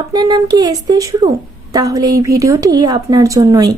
আপনার নাম কি এস দিয়ে শুরু? তাহলে এই ভিডিওটি আপনার জন্যই।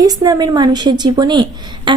এস নামের মানুষের জীবনে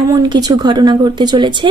এমন কিছু ঘটনা ঘটতে চলেছে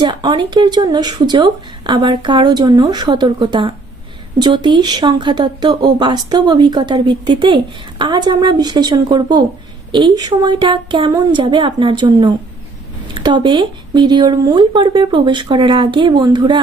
যা অনেকের জন্য সুযোগ, আবার কারও জন্য সতর্কতা। জ্যোতিষ, সংখ্যাতত্ত্ব ও বাস্তব অভিজ্ঞতার ভিত্তিতে আজ আমরা বিশ্লেষণ করব, এই সময়টা কেমন যাবে আপনার জন্য। তবে ভিডিওর মূল পর্বে প্রবেশ করার আগে, বন্ধুরা,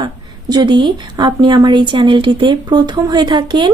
যদি আপনি আমার এই চ্যানেলটিতে প্রথম হয়ে থাকেন,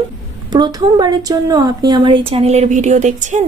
প্রথমবারের জন্য আপনি আমার এই চ্যানেলের ভিডিও দেখছেন,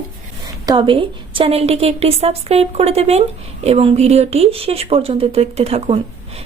তবে চ্যানেলটিকে একটি সাবস্ক্রাইব করে দেবেন এবং ভিডিওটি শেষ পর্যন্ত দেখতে থাকুন।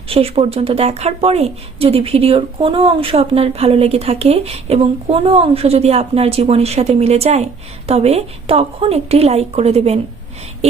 শেষ পর্যন্ত দেখার পরে যদি ভিডিওর কোনো অংশ আপনার ভালো লেগে থাকে এবং কোনো অংশ যদি আপনার জীবনের সাথে মিলে যায়, তবে তখন একটি লাইক করে দেবেন।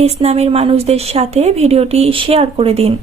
এস নামের মানুষদের সাথে ভিডিওটি শেয়ার করে দিন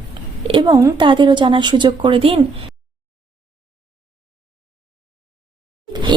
এবং তাদেরও জানার সুযোগ করে দিন।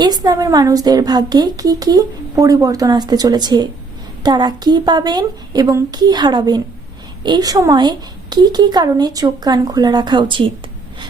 এস নামের মানুষদের ভাগ্যে কি কি পরিবর্তন আসতে চলেছে? তারা কি পাবেন এবং কি হারাবেন? এই সময়ে কি কি কারণে চোখ কান খোলা রাখা উচিত?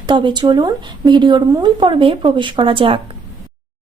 তবে চলুন ভিডিওর মূল পর্বে প্রবেশ করা যাক।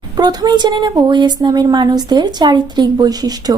প্রথমেই জেনে নেব এস নামের মানুষদের চারিত্রিক বৈশিষ্ট্য।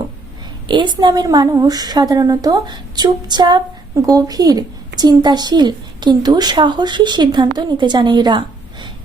এস নামের মানুষ সাধারণত চুপচাপ, গভীর, চিন্তাশীল কিন্তু সাহসী সিদ্ধান্ত নিতে জানে এরা।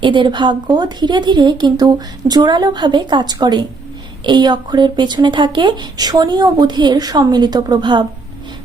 এদের ভাগ্য ধীরে ধীরে কিন্তু জোরালোভাবে কাজ করে। এই অক্ষরের পেছনে থাকে শনি ও বুধের সম্মিলিত প্রভাব,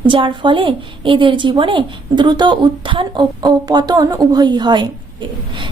যার ফলে এদের জীবনে দ্রুত উত্থান ও- পতন উভয়ই হয়।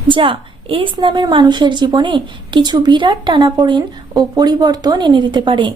যা এস নামের মানুষের জীবনে কিছু বিরাট টানাপোড়েন ও পরিবর্তন এনে দিতে পারে।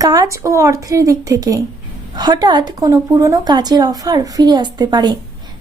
কাজ ও অর্থের দিক থেকে। হঠাৎ কোনো পুরনো কাজের অফার ফিরে আসতে পারে।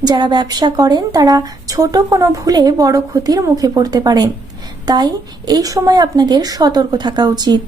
যারা ব্যবসা করেন, তারা ছোট কোনো ভুলে বড় ক্ষতির মুখে পড়তে পারেন। তাই এই সময় আপনাদের সতর্ক থাকা উচিত।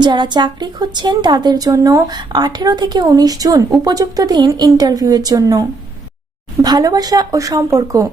যারা চাকরি খুঁজছেন, তাদের জন্য আঠেরো থেকে উনিশ জুন উপযুক্ত দিন ইন্টারভিউয়ের জন্য। ভালোবাসা ও সম্পর্ক।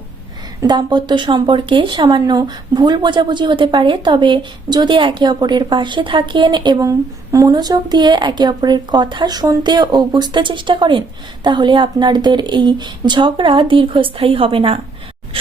দাম্পত্য সম্পর্কে সামান্য ভুল বোঝাবুঝি হতে পারে, তবে যদি একে অপরের পাশে থাকেন এবং মনোযোগ দিয়ে একে অপরের কথা শুনতে ও বুঝতে চেষ্টা করেন, তাহলে আপনাদের এই ঝগড়া দীর্ঘস্থায়ী হবে না।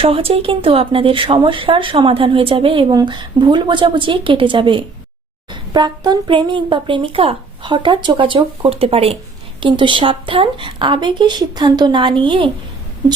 সহজেই কিন্তু আপনাদের সমস্যার সমাধান হয়ে যাবে এবং ভুল বোঝাবুঝি কেটে যাবে। প্রাক্তন প্রেমিক বা প্রেমিকা হঠাৎ যোগাযোগ করতে পারে, কিন্তু সাবধান, আবেগে সিদ্ধান্ত না নিয়ে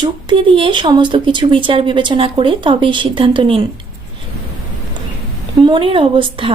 যুক্তি দিয়ে সমস্ত কিছু বিচার বিবেচনা করে তবেই সিদ্ধান্ত নিন। মনের অবস্থা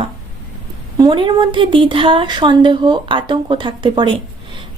মনের মধ্যে দ্বিধা, সন্দেহ, আতঙ্ক থাকতে পারে।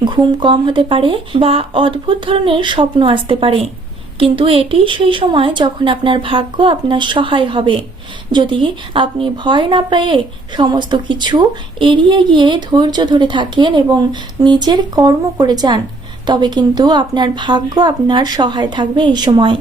ঘুম কম হতে পারে বা অদ্ভুত ধরনের স্বপ্ন আসতে পারে। কিন্তু এটি সেই সময় যখন আপনার ভাগ্য আপনার সহায় হবে। যদি আপনি ভয় না পেয়ে সমস্ত কিছু এড়িয়ে গিয়ে ধৈর্য ধরে থাকেন এবং নিজের কর্ম করে যান, তবে কিন্তু আপনার ভাগ্য আপনার সহায় থাকবে এই সময়।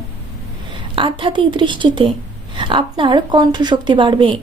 আধ্যাত্মিক দৃষ্টিতে আপনার কণ্ঠশক্তি বাড়বে।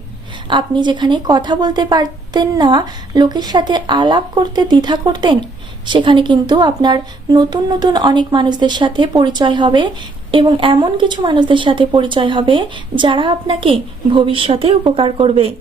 আপনি যেখানে কথা বলতে পারতেন না, লোকের সাথে আলাপ করতে, দ্বিধা করতেন, সেখানে কিন্তু আপনার নতুন নতুন অনেক মানুষদের সাথে পরিচয় হবে এবং এমন কিছু মানুষদের সাথে পরিচয় হবে যারা আপনাকে ভবিষ্যতে উপকার করবে।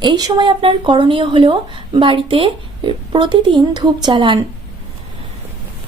এই সময় আপনার করণীয় হলো বাড়িতে প্রতিদিন ধূপ জ্বালান।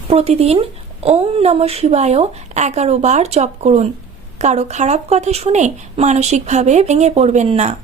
প্রতিদিন ওম নম শিবায় এগারো বার জপ করুন। কারও খারাপ কথা শুনে মানসিকভাবে ভেঙে পড়বেন না।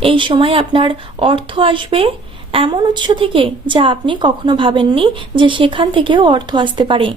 এই সময় আপনার অর্থ আসবে এমন উৎস থেকে যা আপনি কখনো ভাবেননি যে সেখান থেকেও অর্থ আসতে পারে।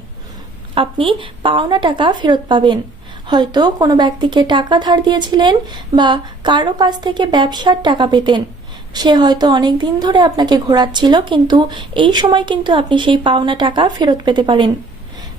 আপনি পাওনা টাকা ফেরত পাবেন। হয়তো কোনো ব্যক্তিকে টাকা ধার দিয়েছিলেন বা কারও কাছ থেকে ব্যবসার টাকা পেতেন। সে হয়তো অনেক দিন ধরে আপনাকে ঘোরাচ্ছিল, কিন্তু এই সময় কিন্তু আপনি সেই পাওনা টাকা ফেরত পেতে পারেন।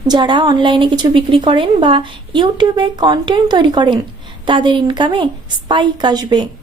যারা অনলাইনে কিছু বিক্রি করেন বা ইউটিউবে কন্টেন্ট তৈরি করেন, তাদের ইনকামে স্পাইক আসবে।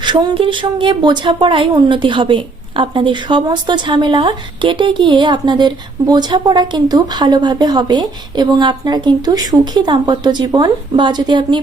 সঙ্গীর সঙ্গে বোঝাপড়ায় উন্নতি হবে। আপনাদের সমস্ত ঝামেলা কেটে গিয়ে আপনাদের বোঝাপড়া কিন্তু ভালোভাবে হবে এবং আপনারা কিন্তু সুখী দাম্পত্য জীবন বা যদি আপনি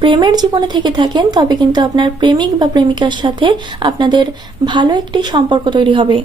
প্রেমের জীবনে থেকে থাকেন, তবে কিন্তু আপনার প্রেমিক বা প্রেমিকার সাথে আপনাদের ভালো একটি সম্পর্ক তৈরি হবে।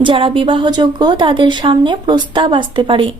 যারা বিবাহযোগ্য, তাদের সামনে প্রস্তাব আসতে পারে।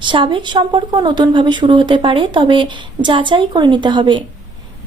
সাবেক সম্পর্ক নতুনভাবে শুরু হতে পারে, তবে যাচাই করে নিতে হবে।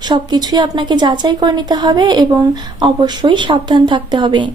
সব কিছুই আপনাকে যাচাই করে নিতে হবে এবং অবশ্যই সাবধান থাকতে হবে।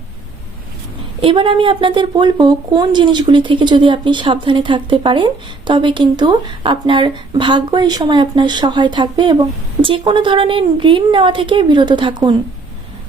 এবার আমি আপনাদের বলব কোন জিনিসগুলি থেকে যদি আপনি সাবধানে থাকতে পারেন, তবে কিন্তু আপনার ভাগ্য এই সময় আপনার সহায় থাকবে এবং যে কোনো ধরনের ঋণ নেওয়া থেকে বিরত থাকুন।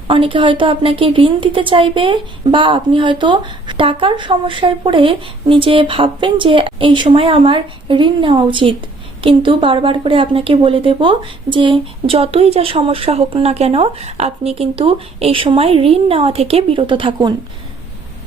অনেকে হয়তো আপনাকে ঋণ দিতে চাইবে বা আপনি হয়তো টাকার সমস্যায় পড়ে নিজে ভাববেন যে এই সময় আমার ঋণ নেওয়া উচিত। কিন্তু বারবার করে আপনাকে বলে দেব যে যতই যা সমস্যা হোক না কেন, আপনি কিন্তু এই সময় ঋণ নেওয়া থেকে বিরত থাকুন।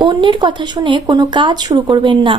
অন্যের কথা শুনে কোনো কাজ শুরু করবেন না।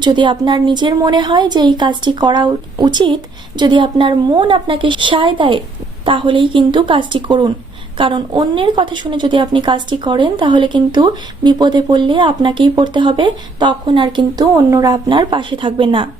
যদি আপনার নিজের মনে হয় যে এই কাজটি করা উচিত, যদি আপনার মন আপনাকে সায় দেয়, তাহলেই কিন্তু কাজটি করুন। কারণ অন্যের কথা শুনে যদি আপনি কাজটি করেন, তাহলে কিন্তু বিপদে পড়লে আপনাকেই পড়তে হবে, তখন আর কিন্তু অন্যরা আপনার পাশে থাকবে না।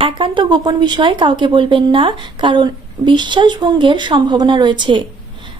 একান্ত গোপন বিষয়ে কাউকে বলবেন না, কারণ বিশ্বাসভঙ্গের সম্ভাবনা রয়েছে।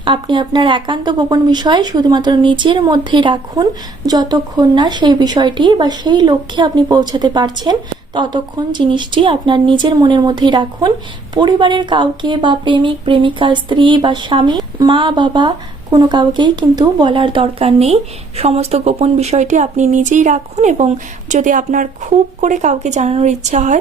আপনি আপনার একান্ত গোপন বিষয় শুধুমাত্র নিজের মধ্যেই রাখুন, যতক্ষণ না সেই বিষয়টি বা সেই লক্ষ্যে আপনি পৌঁছাতে পারছেন, ততক্ষণ জিনিসটি আপনার নিজের মনের মধ্যেই রাখুন। পরিবারের কাউকে বা প্রেমিক, প্রেমিকা, স্ত্রী বা স্বামী, মা, বাবা কোনো কাউকেই কিন্তু বলার দরকার নেই। সমস্ত গোপন বিষয়টি আপনি নিজেই রাখুন এবং যদি আপনার খুব করে কাউকে জানানোর ইচ্ছা হয়,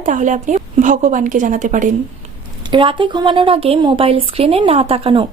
তাহলে আপনি ভগবানকে জানাতে পারেন। রাতে ঘুমানোর আগে মোবাইল স্ক্রিনে না তাকানো।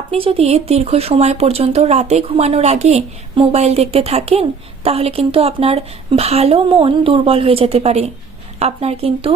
আপনি যদি দীর্ঘ সময় পর্যন্ত রাতে ঘুমানোর আগে মোবাইল দেখতে থাকেন, তাহলে কিন্তু আপনার ভালো মন দুর্বল হয়ে যেতে পারে। আপনার কিন্তু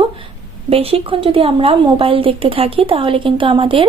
বেশিক্ষণ যদি আমরা মোবাইল দেখতে থাকি, তাহলে কিন্তু আমাদের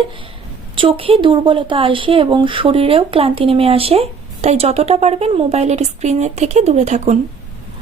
চোখে দুর্বলতা আসে এবং শরীরেও ক্লান্তি নেমে আসে, তাই যতটা পারবেন মোবাইলের স্ক্রিনের থেকে দূরে থাকুন।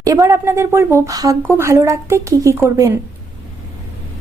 এবার আপনাদের বলব, ভাগ্য ভালো রাখতে কি কি করবেন?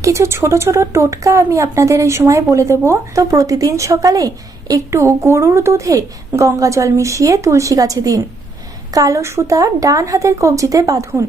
কিছু ছোট ছোট টোটকা আমি আপনাদের এই সময় বলে দেব। তো প্রতিদিন সকালে একটু গরুর দুধে গঙ্গা জল মিশিয়ে তুলসী গাছে দিন। কালো সুতা ডান হাতের কবজিতে বাঁধুন।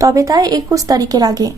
তবে তাই একুশ তারিখের আগে।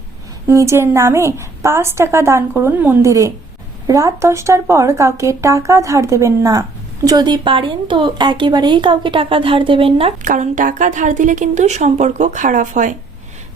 নিজের নামে পাঁচ টাকা দান করুন মন্দিরে। রাত দশটার পর কাউকে টাকা ধার দেবেন না। যদি পারেন তো একেবারেই কাউকে টাকা ধার দেবেন না, কারণ টাকা ধার দিলে কিন্তু সম্পর্ক খারাপ হয়।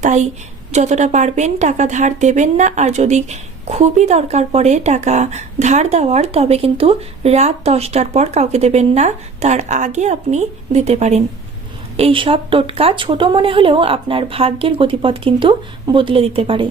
তাই যতটা পারবেন টাকা ধার দেবেন না, আর যদি খুবই দরকার পড়ে টাকা ধার দেওয়ার, তবে কিন্তু রাত দশটার পর কাউকে দেবেন না, তার আগে আপনি দিতে পারেন। এই সব টোটকা ছোট মনে হলেও আপনার ভাগ্যের গতিপথ কিন্তু বদলে দিতে পারে।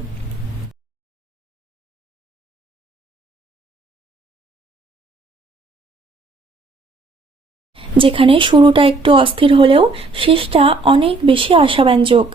যেখানে শুরুটা একটু অস্থির হলেও শেষটা অনেক বেশি আশাব্যঞ্জক।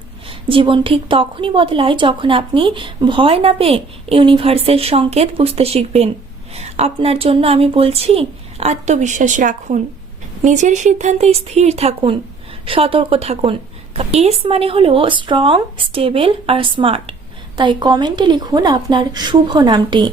জীবন ঠিক তখনই বদলায় যখন আপনি ভয় না পেয়ে ইউনিভার্সের সংকেত বুঝতে শিখবেন। আপনার জন্য আমি বলছি, আত্মবিশ্বাস রাখুন। নিজের সিদ্ধান্তে স্থির থাকুন, সতর্ক থাকুন। এস মানে হলো স্ট্রং স্টেবল আর স্মার্ট তাই কমেন্টে লিখুন আপনার শুভ নামটি।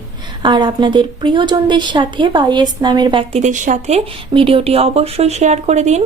আর আপনাদের প্রিয়জনদের সাথে বা এস নামের ব্যক্তিদের সাথে ভিডিওটি অবশ্যই শেয়ার করে দিন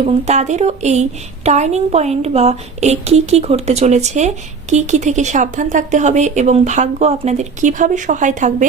এবং তাদেরও এই টার্নিং পয়েন্ট বা এই কি কি ঘটতে চলেছে, কি কি থেকে সাবধান থাকতে হবে এবং ভাগ্য আপনাদের কীভাবে সহায় থাকবে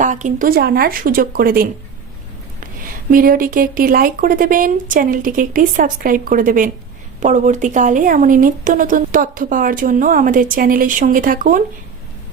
তা কিন্তু জানার সুযোগ করে দিন। ভিডিওটিকে একটি লাইক করে দেবেন চ্যানেলটিকে একটি সাবস্ক্রাইব করে দেবেন। পরবর্তীকালে এমনই নিত্য নতুন তথ্য পাওয়ার জন্য আমাদের চ্যানেলের সঙ্গে থাকুন।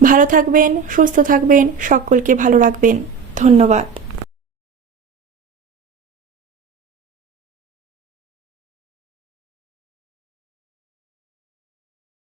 ভালো থাকবেন, সুস্থ থাকবেন, সকলকে ভালো রাখবেন। ধন্যবাদ।